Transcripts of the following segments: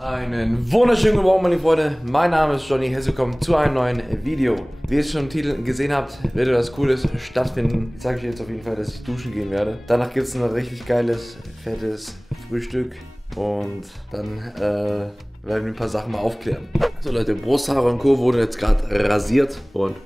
Einen wunderschönen guten Morgen, meine Freunde. Mein Name ist Johnny. Herzlich willkommen zu einem neuen Video. Wie ihr es schon im Titel gesehen habt, wird etwas Cooles stattfinden. Ich sage euch jetzt auf jeden Fall, dass ich duschen gehen werde. Danach gibt es ein richtig geiles, fettes Frühstück. Und dann äh, werden wir ein paar Sachen mal aufklären. So Leute, Brusthaare und Co. wurden jetzt gerade rasiert. Und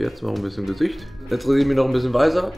jetzt noch ein bisschen Gesicht. Jetzt rasiere ich mich noch ein bisschen weißer.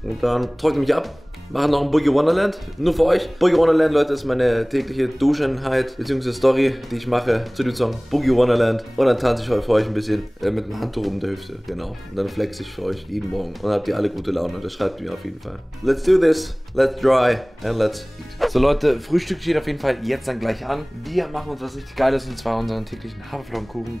Und dann trockne mich ab machen noch ein Boogie Wonderland, nur für euch. Boogie Wonderland, Leute, ist meine tägliche Duschenheit bzw. Story, die ich mache zu dem Song Boogie Wonderland. Und dann tanze ich für euch ein bisschen äh, mit einem Handtuch um die Hüfte, genau. Und dann flex ich für euch jeden Morgen. Und dann habt ihr alle gute Laune, das schreibt mir auf jeden Fall. Let's do this, let's dry and let's eat. So Leute, Frühstück steht auf jeden Fall jetzt dann gleich an. Wir machen uns was richtig Geiles und zwar unseren täglichen Haferflockenkuchen.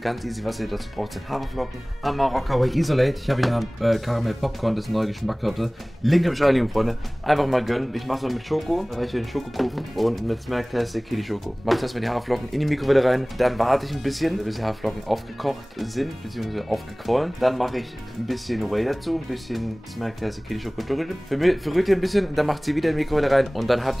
Ganz easy, was ihr dazu braucht, sind Haferflocken. Einmal Rockaway Isolate. Ich habe hier äh, Karamell Popcorn, das ist neue Geschmack, Leute. Link im Beschreibung, Freunde. Einfach mal gönnen. Ich mache es mal mit Schoko, da reiche ich den Schokokuchen und mit Smacktastic Kitty Schoko. Mach das erstmal die Haferflocken in die Mikrowelle rein. Dann warte ich ein bisschen, bis die Haferflocken aufgekocht sind, beziehungsweise aufgequollen. Dann mache ich ein bisschen Whey dazu, ein bisschen Smacktastic Kitty Schoko. Verrührt ihr ein bisschen, dann macht sie wieder in die Mikrowelle rein und dann habt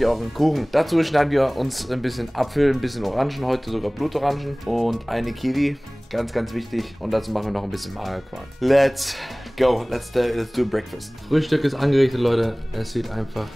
ihr auch einen Kuchen. Dazu schneiden wir uns ein bisschen Apfel, ein bisschen Orangen, heute sogar Blutorangen und eine Kiwi. Ganz, ganz wichtig. Und dazu machen wir noch ein bisschen Magerquark. Let's go. Let's do, let's do breakfast. Frühstück ist angerichtet, Leute. Es sieht einfach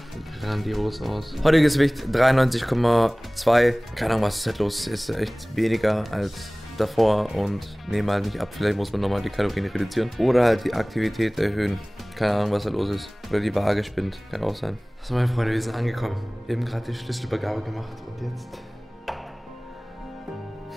grandios aus. Heutiges Gewicht 93,2. Keine Ahnung, was ist halt los ist. echt weniger als davor und nehme halt nicht ab. Vielleicht muss man nochmal die Kalorien reduzieren. Oder halt die Aktivität erhöhen. Keine Ahnung, was da los ist. Oder die Waage spinnt. Kann auch sein. So, meine Freunde, wir sind angekommen. Wir haben gerade die Schlüsselübergabe gemacht. Und jetzt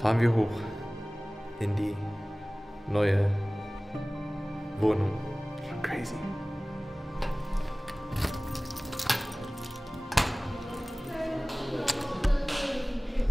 fahren wir hoch in die neue Wohnung. Schon crazy.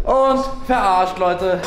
Und verarscht, Leute.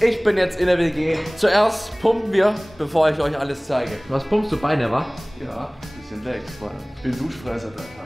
Ich bin jetzt in der WG. Zuerst pumpen wir, bevor ich euch alles zeige. Was pumpst du Beine, wa? Ja, bisschen Legs, weil ich bin duschfrei seit drei Tagen.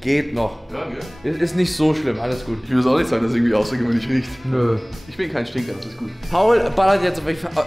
Geht noch. Ja, gell? Ist nicht so schlimm, alles gut. Ich will es auch nicht sagen, dass es irgendwie außergewöhnlich riecht. Nö. Ich bin kein Stinker, das ist gut. Paul ballert jetzt auf jeden Fall.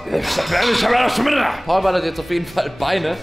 Paul ballert jetzt auf jeden Fall Beine.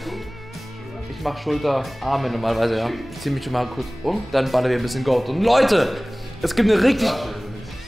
Ich mach Schulter, Arme normalerweise, ja. Ich zieh mich schon mal kurz um, dann ballern wir ein bisschen Gold. Und Leute, es gibt eine richtig.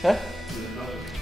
Hä?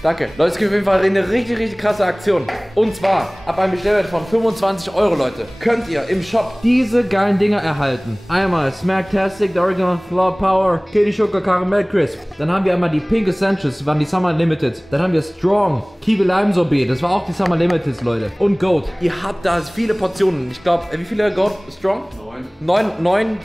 Danke. Leute, es gibt auf jeden Fall eine richtig, richtig krasse Aktion. Und zwar, ab einem Bestellwert von 25 Euro, Leute, könnt ihr im Shop diese geilen Dinger erhalten. Einmal Smacktastic, The Original Floor Power, Kitty Sugar Caramel Crisp. Dann haben wir einmal die Pink Essentials, waren die Summer Limited. Dann haben wir Strong, Kiwi Lime Sorbet, das war auch die Summer Limited, Leute. Und Goat. Ihr habt da viele Portionen. Ich glaube, wie viele Goat Strong? Neun. Neun, neun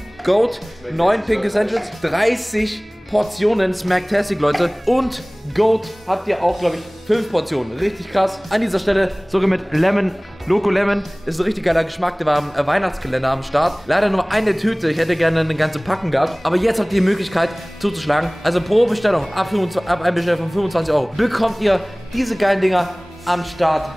Goat, neun Pink Essentials, 30 Portionen Smacktastic, Leute. Und Goat habt ihr auch, glaube ich, fünf Portionen. Richtig krass. An dieser Stelle sogar mit Lemon. Loco Lemon ist ein richtig geiler Geschmack. Der war am äh, Weihnachtskalender am Start. Leider nur eine Tüte. Ich hätte gerne eine ganze Packung gehabt. Aber jetzt habt ihr die Möglichkeit zuzuschlagen. Also pro Bestellung ab, 25, ab einem Bestellung von 25 Euro bekommt ihr diese geilen Dinger am Start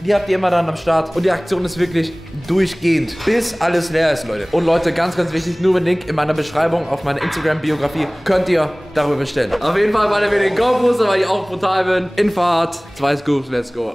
die habt ihr immer dann am Start. Und die Aktion ist wirklich durchgehend, bis alles leer ist, Leute. Und Leute, ganz, ganz wichtig, nur den Link in meiner Beschreibung auf meiner Instagram-Biografie könnt ihr darüber bestellen. Auf jeden Fall ballern wir den Go-Booster, weil ich auch brutal bin. In Fahrt, zwei Scoops, let's go.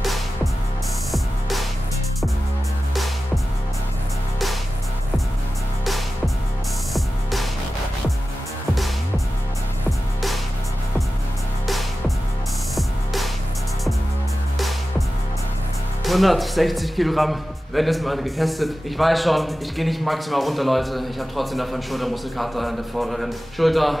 160 Kilogramm werden jetzt mal getestet. Ich weiß schon, ich gehe nicht maximal runter, Leute. Ich habe trotzdem davon Schultermuskelkater an der vorderen Schulter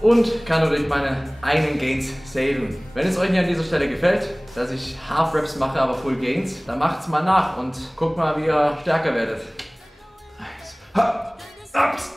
und kann nur durch meine eigenen Gains saven. Wenn es euch nicht an dieser Stelle gefällt, dass ich Half Reps mache, aber Full Gains, dann macht es mal nach und guckt mal, wie ihr stärker werdet. Eins. Ups.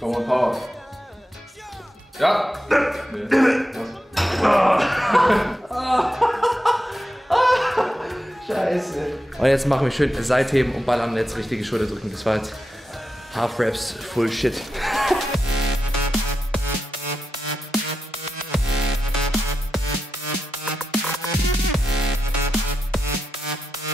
Komm on, Power. Ja. Scheiße. Und jetzt machen wir schön Seitheben und ballern jetzt richtige Schulter drücken. Das war jetzt Half Raps, Full Shit.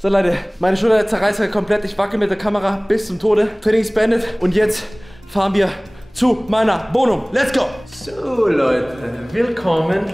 So Leute, meine Schulter zerreißt halt komplett. Ich wackel mit der Kamera bis zum Tode. Training ist beendet und jetzt fahren wir zu meiner Wohnung. Let's go! So Leute, willkommen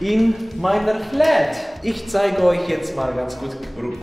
in meiner Flat. Ich zeige euch jetzt mal ganz kurz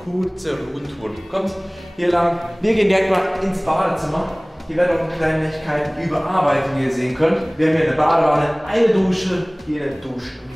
kurze Rundtour. Kommt hier lang. Wir gehen direkt mal ins Badezimmer. Hier werden auch Kleinigkeiten überarbeitet, wie ihr sehen könnt. Wir haben hier eine Badewanne, eine Dusche, hier eine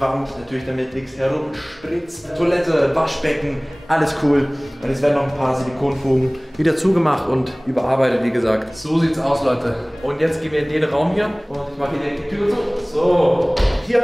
Duschwand, natürlich damit nichts herumspritzt. Toilette, Waschbecken, alles cool. Und es werden noch ein paar Silikonfugen wieder zugemacht und überarbeitet, wie gesagt. So sieht's aus, Leute. Und jetzt gehen wir in den Raum hier und ich mache hier die Tür zu. So, hier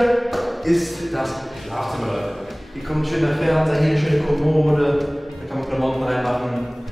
ist das Schlafzimmer, Leute. Hier kommt ein schöner Fernseher, hier eine schöne Kommode, da kann man Klamotten reinmachen.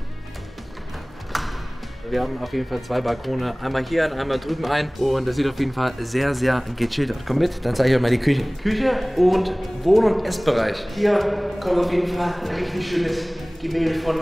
Wir haben auf jeden Fall zwei Balkone, einmal hier und einmal drüben ein und das sieht auf jeden Fall sehr, sehr gechillt aus. Komm mit, dann zeige ich euch mal die Küche. Küche und Wohn- und Essbereich. Hier kommt auf jeden Fall ein richtig schönes Gemälde von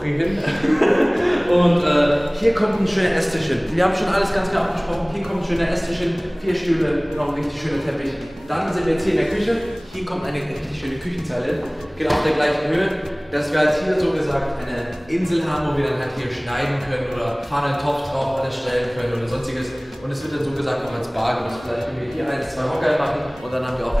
hin. Und äh, hier kommt ein schöner Esstisch hin. Wir haben schon alles ganz genau abgesprochen. Hier kommt ein schöner Esstisch hin, vier Stühle, noch ein richtig schöner Teppich. Dann sind wir jetzt hier in der Küche. Hier kommt eine richtig schöne Küchenzeile, genau auf der gleichen Höhe, dass wir halt hier so gesagt eine Insel haben, wo wir dann halt hier schneiden können oder Pfanne, Topf drauf alles stellen können oder sonstiges. Und es wird dann so gesagt auch als Bar genutzt. Vielleicht können wir hier eins, zwei Hocker machen und dann haben wir auch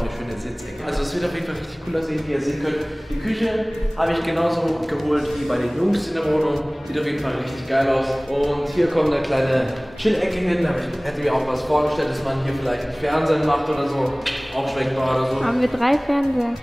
eine schöne Sitzecke. Also es wird auf jeden Fall richtig cool aussehen, wie ihr sehen könnt. Die Küche habe ich genauso geholt wie bei den Jungs in der Wohnung. Sieht auf jeden Fall richtig geil aus. Und hier kommt eine kleine Chill-Ecke hin. Da hätte mir auch was vorgestellt, dass man hier vielleicht einen Fernsehen macht oder so. Aufschwenkbar oder so. Haben wir drei Fernseher.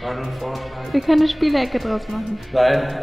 Wir können eine Spielecke draus machen. Nein.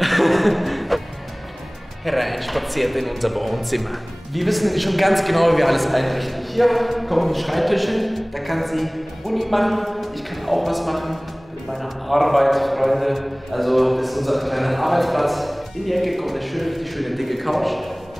Hereinspaziert in unser Wohnzimmer. Wir wissen schon ganz genau, wie wir alles einrichten. Hier kommt ein Schreibtisch hin, da kann sie Uni machen. Ich kann auch was machen mit meiner Arbeit, Freunde. Also das ist unser kleiner Arbeitsplatz. In die Ecke kommt eine schöne, richtig schöne dicke Couch,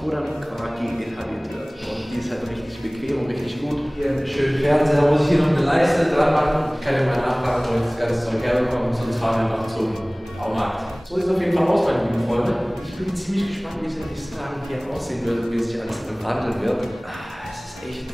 wo dann Quarki inhaliert wird. Und die ist halt richtig bequem und richtig gut. Hier einen schönen Fernseher, da muss ich hier noch eine Leiste dran machen. Ich kann ja mal nachfragen, wo ich das ganze Zeug herbekomme, sonst fahren wir noch zum Baumarkt. So sieht es auf jeden Fall aus, meine lieben Freunde. Ich bin ziemlich gespannt, wie es in den nächsten Tagen hier aussehen wird und wie sich alles wandeln wird. Ah, es ist echt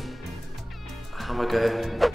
hammergeil.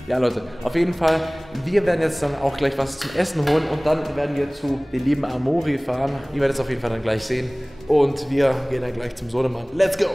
Ja, Leute, auf jeden Fall, wir werden jetzt dann auch gleich was zum Essen holen und dann werden wir zu den lieben Amori fahren. Ihr werdet es auf jeden Fall dann gleich sehen. Und wir gehen dann gleich zum Sohnemann. Let's go!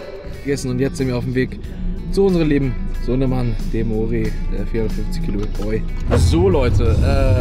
Gegessen und jetzt sind wir auf dem Weg zu unserem lieben Sohnemann, dem Mori, der 450 Kilo Boy. So, Leute,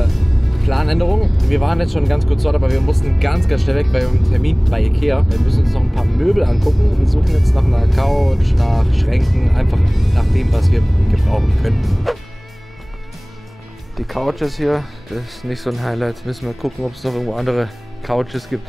äh, Planänderung. Wir waren jetzt schon ganz kurz dort, aber wir mussten ganz, ganz schnell weg bei einem Termin bei Ikea. Wir müssen uns noch ein paar Möbel angucken. Wir suchen jetzt nach einer Couch, nach Schränken, einfach nach dem, was wir gebrauchen können. Die Couches hier, das ist nicht so ein Highlight. Müssen wir gucken, ob es noch irgendwo andere Couches gibt.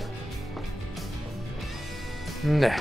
Ne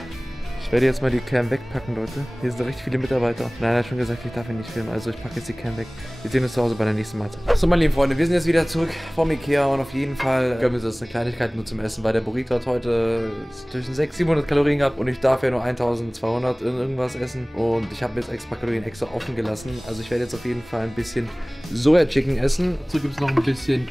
werde jetzt mal die Cam wegpacken, Leute. Hier sind richtig viele Mitarbeiter. Nein, er hat schon gesagt, ich darf ihn nicht filmen. Also ich packe jetzt die Cam weg. Wir sehen uns zu Hause bei der nächsten Mahlzeit. So, meine lieben Freunde, wir sind jetzt wieder zurück vom Ikea und auf jeden Fall gönnen wir uns eine Kleinigkeit nur zum Essen, weil der Burrito hat heute zwischen 600 700 Kalorien gehabt und ich darf ja nur 1200 in irgendwas essen. Und ich habe mir jetzt extra Kalorien extra offen gelassen. Also ich werde jetzt auf jeden Fall ein bisschen Soja Chicken essen. Dazu gibt es noch ein bisschen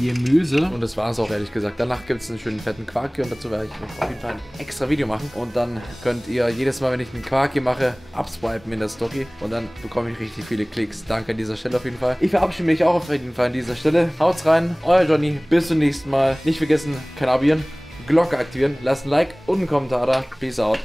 Gemüse. Und das war es auch ehrlich gesagt. Danach gibt es einen schönen fetten Quark und dazu werde ich auf jeden Fall ein extra Video machen. Und dann könnt ihr ihr jedes Mal, wenn ich einen Quark hier mache, abswipen in der Story und dann bekomme ich richtig viele Klicks. Danke an dieser Stelle auf jeden Fall. Ich verabschiede mich auch auf jeden Fall an dieser Stelle. Haut's rein, euer Johnny. Bis zum nächsten Mal. Nicht vergessen, Kanal abonnieren, Glocke aktivieren, lasst ein Like und einen Kommentar da. Peace out.